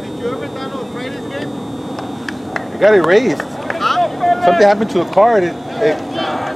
did you ever download Friday's game? It got erased. Huh? Something happened to the card. It, it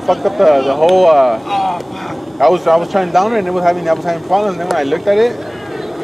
fucked up the, the whole. Uh, I was I was trying to download it and it was having I was having problems. And then when I looked at it,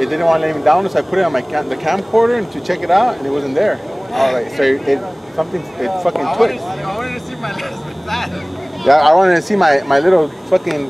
it didn't want to let me down. So I put it on my cam, the camcorder and to check it out, and it wasn't there. All right, so it something it fucking I wanted, twitched. I wanted to see my last. Yeah, I wanted to see my, my little fucking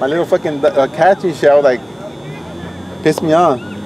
my little fucking uh, catchy shell like piss me on.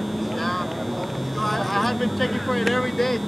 Yeah. So I, I been checking for it every day.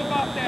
Raise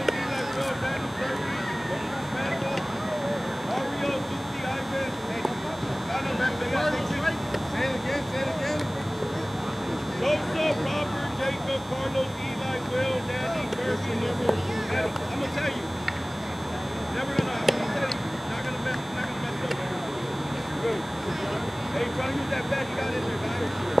Hey, try to use that bag you got in there, guys.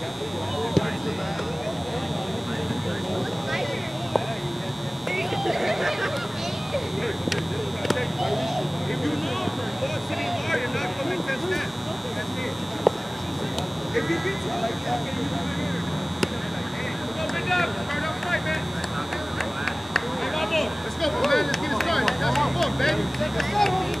Fun,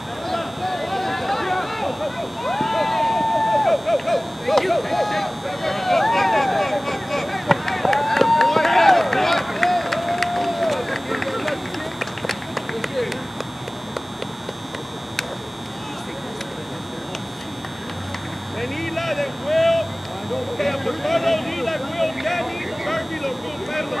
Okay, after Carlos, Eli, Will, Danny, Kirby, los good fellas.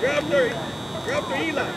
You're after, you're Eli.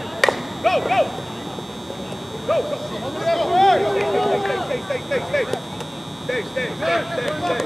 Go, go. Go, go. Stay, stay, stay, stay, stay, stay. Stay, stay, stay, stay, stay.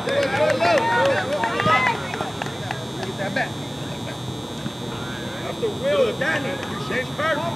Stay, Get that back. After Will, Danny, then Kirby,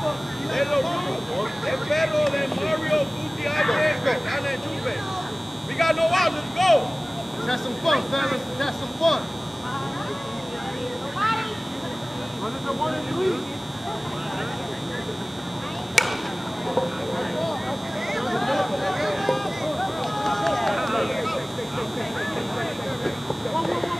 then LaRue, then Pedro, then Mario, Guti, Isaac, and then Juve. We got no outs, let's go. Have some fun, fellas. Have some fun. Is a one and three.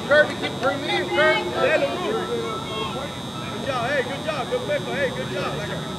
Go, Kirby. Keep bringing me in, Kirby. Let him move. Good job. Hey, good job. Good paper. Hey, good job. Like a-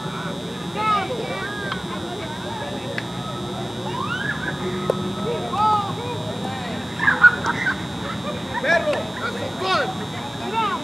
Perro. Have some fun. Sit down.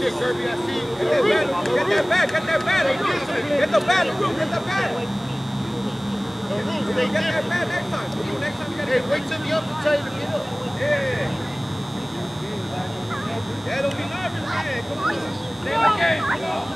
Shit, Kirby, I see you. Get that bat. Get that bat. Get the bat. Get the bat. The rules, they Get that bat next time. Next time you gotta Hey, wait till the to tell you to get up. Yeah. Yeah, don't be nervous, man. Come on. Stay in the game. Come on.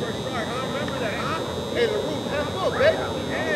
First strike, huh? Remember that, huh? Hey, the rules, have fun, baby.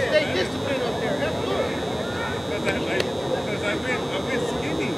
Stay disciplined up there. Have fun. Because I, I, because I went, I went skinny.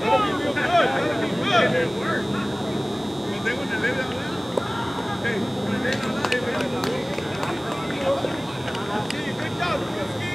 That'll be real good. That'll be good. It worked. But they wouldn't let it out loud. Hey, when they let it out loud, they let it out. Sí, good job, Ski.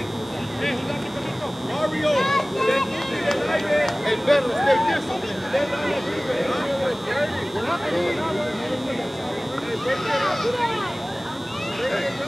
Hey, who's out there coming from? Mario. Del Tigre del aire. Hey, better stay disciplined. Del aire Tigre, huh?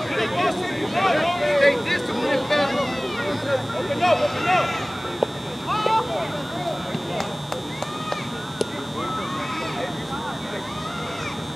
Hey, Boston, you got it, homie. Stay disciplined, better. Open up, open up.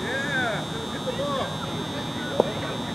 Yeah, hit the ball.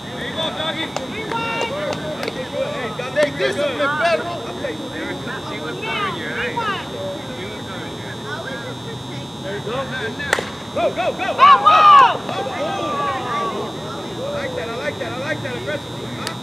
There you go, doggy. Okay, good. Hey, got Stay that good. disciplined, better. I'll take it. Go, go, go. Go, go! go. I like that, I like that, I like that aggressively, huh?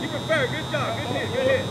Keep it fair, good job, good hit, good hit.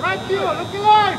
Right field, look alive.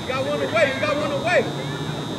You got one away, you got one away.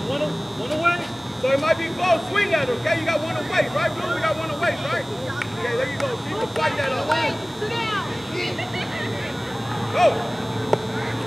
One, one away? So it might be close, swing at it, okay? You got one away, right, Blue? We got one away, right? Okay, there you go, see, you can fight that up. Wait, sit down. Go!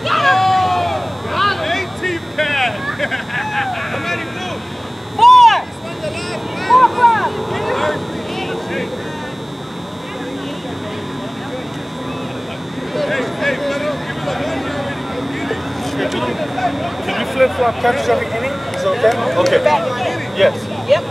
Oh. Got him. 18 pad! How many blue? Four! When's the last Four man? clubs. Hey, hey, brother, give me the one now when you go get it. Can you flip flop catches every inning? Is that okay? Okay. Yes. Yep.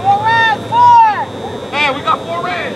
Four red, four! Hey, we got four red.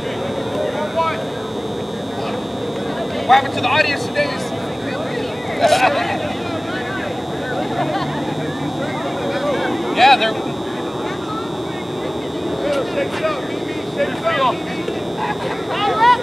Four one. What happened to the audience today? Is yeah, they're Shake it up, Mimi, shake it up, Mimi. Hey, look.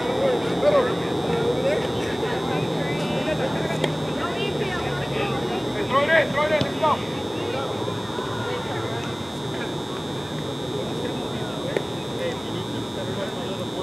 hey, throw it in, throw it in, let's go.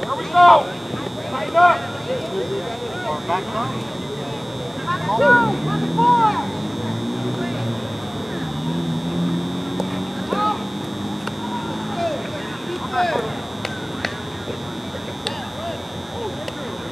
Here we go. Tighten up. Two, number four.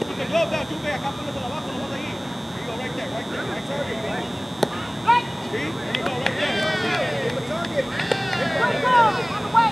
Put the glove down, Juve. Acá ponlo por abajo, nomás ahí. There you go, right there, right there, right there. Right. See? There you go, right there. Quick go. On the way.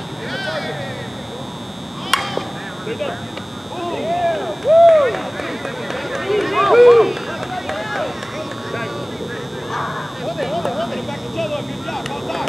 Hold it, hold it, hold it. Back each other. Good job. All time.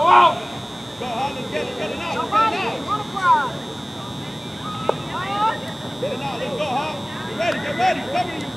Go out. Go out and get it, get it out. Somebody, get it out. Multiply. Get it out. Let's go, huh? Get ready, get ready. Cover you.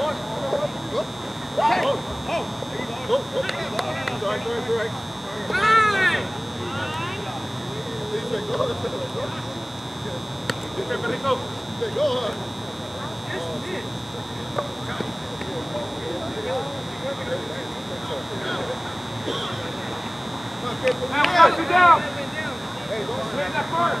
Now down. Hey, don't that first.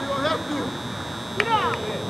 We don't have to. get down.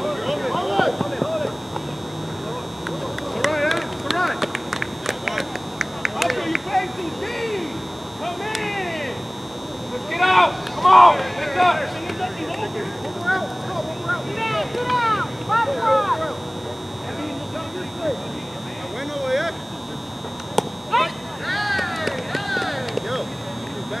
Hey,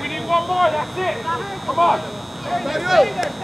we need one more, that's it. Come on. There you go.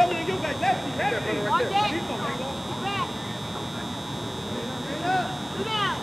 Coming to you guys. Lefty, lefty. Right there. Right there. Right there.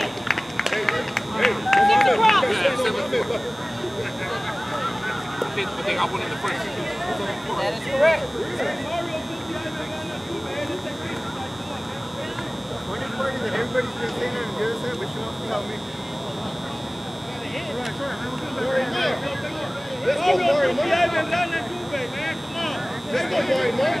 Let's go for it, man. Ivan down that two man. Come on. Let's go for man.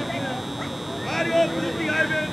Body over Ivan.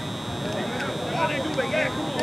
Down that two bay. Come on.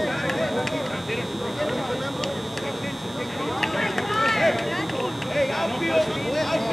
Hey, I feel, I feel.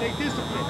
They discipline.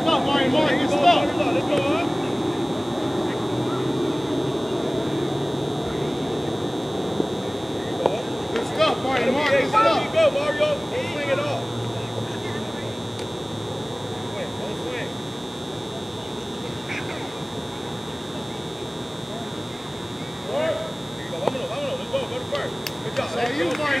Hey, you, Mari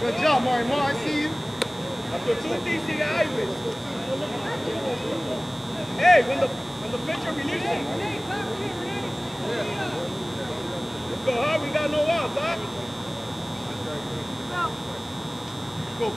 Good job, Mari Mar. I see you. Hey, when the when the pitcher releases, yeah. go hard. We got no outs, huh? Go,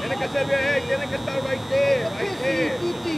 Tiene que ser bien, tiene que estar right there, right there.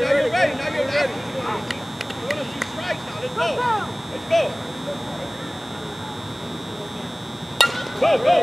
ready. Now you're ready. Now you're ready. You want to shoot strikes now. Let's go. Let's go. Go, go, go.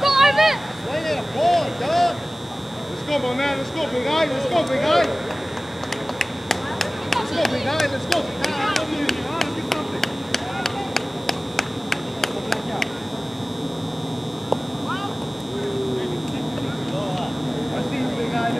Go, Arvin. Lay man. Let's go, big guy. Let's go, big guy. Let's go, big guy. Let's go.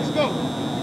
Let's go.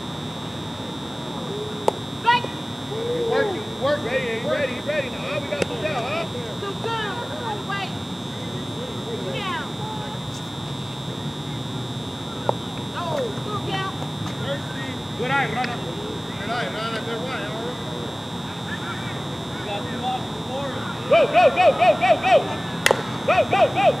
Go, go!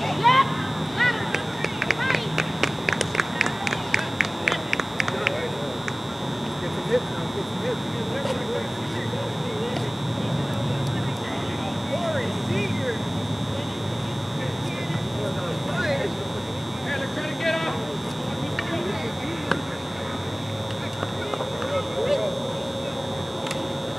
Yep.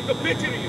Take a picture.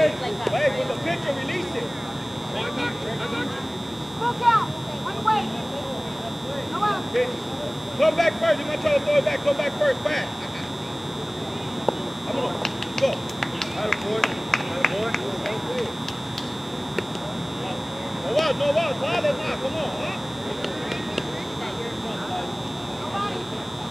Wait, with the release it. Look out, Come on. Come back first, you're not trying to throw it back, come back first, back.